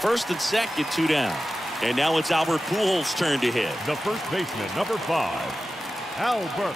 First and second, two down. And now it's Albert Pujols' turn to hit. The first baseman, number five, Albert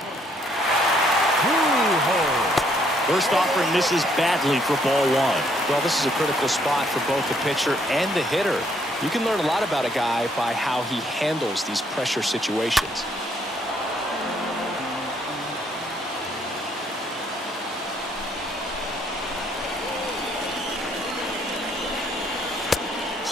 Pujols. First offering misses badly for ball one. Well, this is a critical spot for both the pitcher and the hitter. You can learn a lot about a guy by how he handles these pressure situations.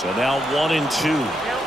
So now one and two.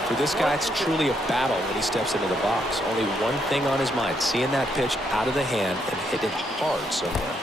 For this guy, it's truly a battle when he steps into the box. Only one thing on his mind, seeing that pitch out of the hand and hit it hard somewhere.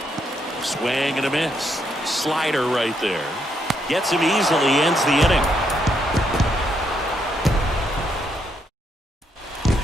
Swing and a miss. Slider right there. Gets him easily, ends the inning.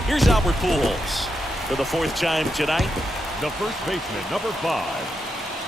Here's Albert Pujols for the fourth time tonight. The first baseman, number five,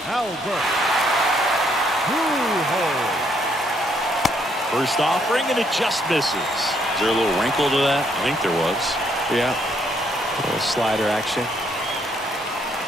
Albert Pujols. First offering, and it just misses. Is there a little wrinkle to that? I think there was. Yeah. A little slider action.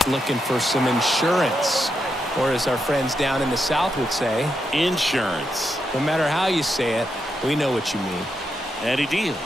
Looking for some insurance. Or as our friends down in the South would say, Insurance. no matter how you say it, we know what you mean. And he deals.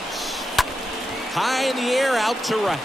High in the air, out to right.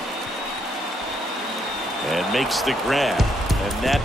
And makes the grab. And that.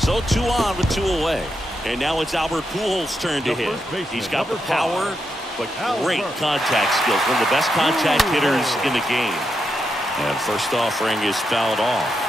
So two on with two away. And now it's Albert Pujols' turn to hit. He's got the power, but great contact skills. One of the best contact hitters in the game. And first offering is fouled off.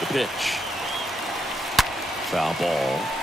The pitch. Foul ball.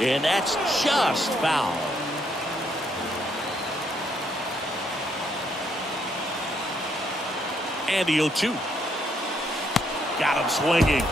And that's just foul. And the 0-2. Got him swinging.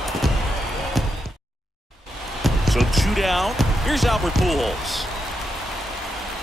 So two down. Here's Albert Pujols.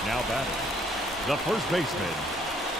Now batting, the first baseman,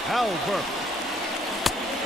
Albert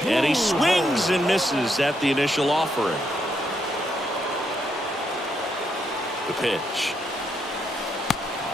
And he swings and misses at the initial offering. The pitch.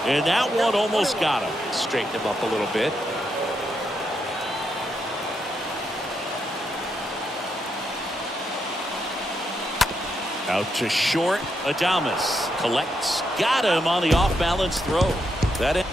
And that one almost got him. Straighten him up a little bit. Out to short. Adames collects. Got him on the off-balance throw. That in.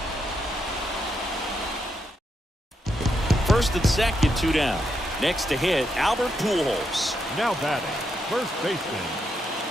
First and second, two down. Next to hit, Albert Pujols. Now batting, first baseman,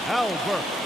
Albert Pujols.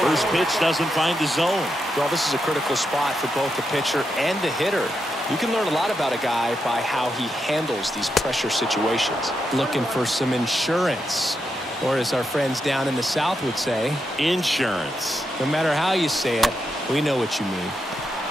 First pitch doesn't find the zone. Well, this is a critical spot for both the pitcher and the hitter. You can learn a lot about a guy by how he handles these pressure situations. Looking for some insurance. Or as our friends down in the South would say, Insurance. no matter how you say it, we know what you mean.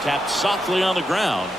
Tapped softly on the ground.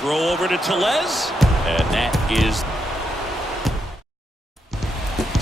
Throw over to Tellez. And that is.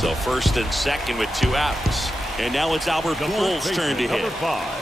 So first and second with two outs. And now it's Albert The Pujols' turn to hit. number five,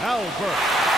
Albert Pujols.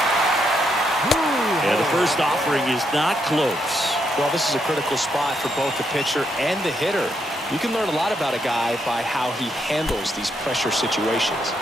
And the first offering is not close. Well, this is a critical spot for both the pitcher and the hitter. You can learn a lot about a guy by how he handles these pressure situations.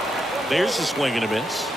There's a swing and a miss.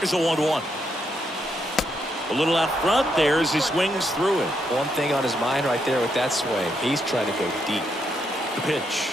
Here's a 1-1. A little out front there as he swings through it. One thing on his mind right there with that swing, he's trying to go deep. The pitch.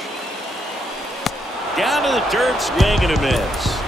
Down to the dirt, swing and a miss.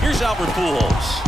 Here's Albert Pujols.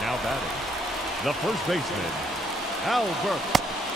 Now batting, the first baseman, Albert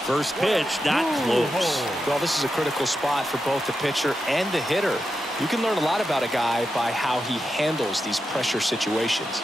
First pitch, not close. Well, this is a critical spot for both the pitcher and the hitter. You can learn a lot about a guy by how he handles these pressure situations.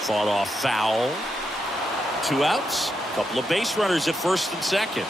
Fought off foul. Two outs. Couple of base runners at first and second.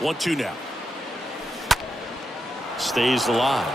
One two now. Stays alive.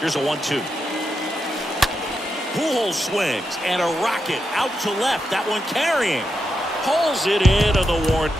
Here's a one-two. Pujols swings and a rocket out to left. That one carrying. Pulls it in on the warn.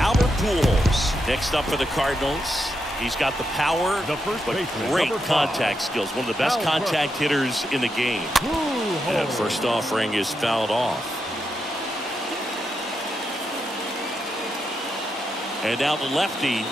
Albert Pujols next up for the Cardinals. He's got the power, The first but baseman, great contact skills. One of the best Burke. contact hitters in the game. Pujols. And first offering is fouled off. And now the lefty.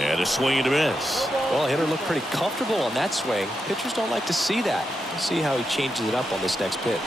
And a swing and a miss. Well, hitter looked pretty comfortable on that swing. Pitchers don't like to see that. We'll see how he changes it up on this next pitch.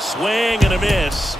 Swing and a miss.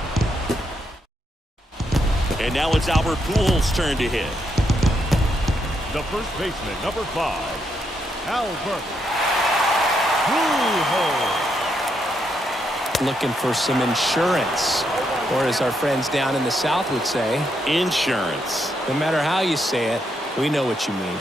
And now it's Albert Pujols' turn to hit. The first baseman, number five, Albert Burke. Pujols. Looking for some insurance. Or as our friends down in the South would say, Insurance. no matter how you say it, we know what you mean.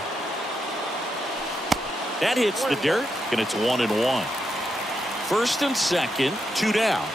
That hits the dirt, and it's one and one. First and second, two down.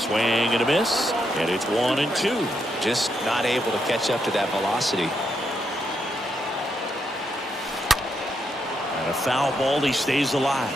Swing and a miss, and it's one and two. Just not able to catch up to that velocity. And a foul ball, he stays alive.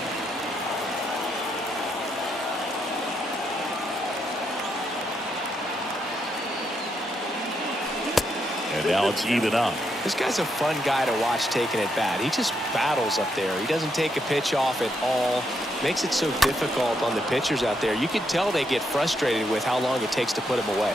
And now it's even up. This guy's a fun guy to watch taking at bat. He just battles up there. He doesn't take a pitch off at all. Makes it so difficult on the pitchers out there. You can tell they get frustrated with how long it takes to put him away.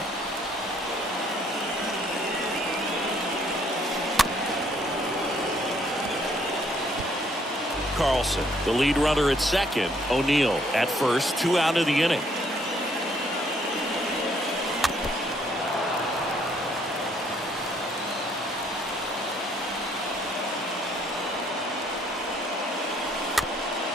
Carlson, the lead runner at second. O'Neill at first, two out of the inning.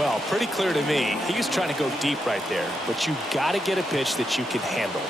Well, pretty clear to me. He's trying to go deep right there. But you got to get a pitch that you can handle.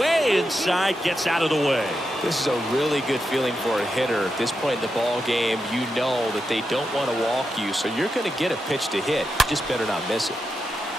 Way inside, gets out of the way. This is a really good feeling for a hitter. At this point in the ball game, you know that they don't want to walk you, so you're going to get a pitch to hit. You just better not miss it.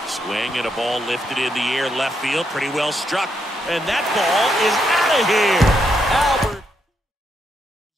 Swing and a ball lifted in the air left field. Pretty well struck. And that ball is out of here. Albert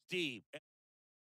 deep.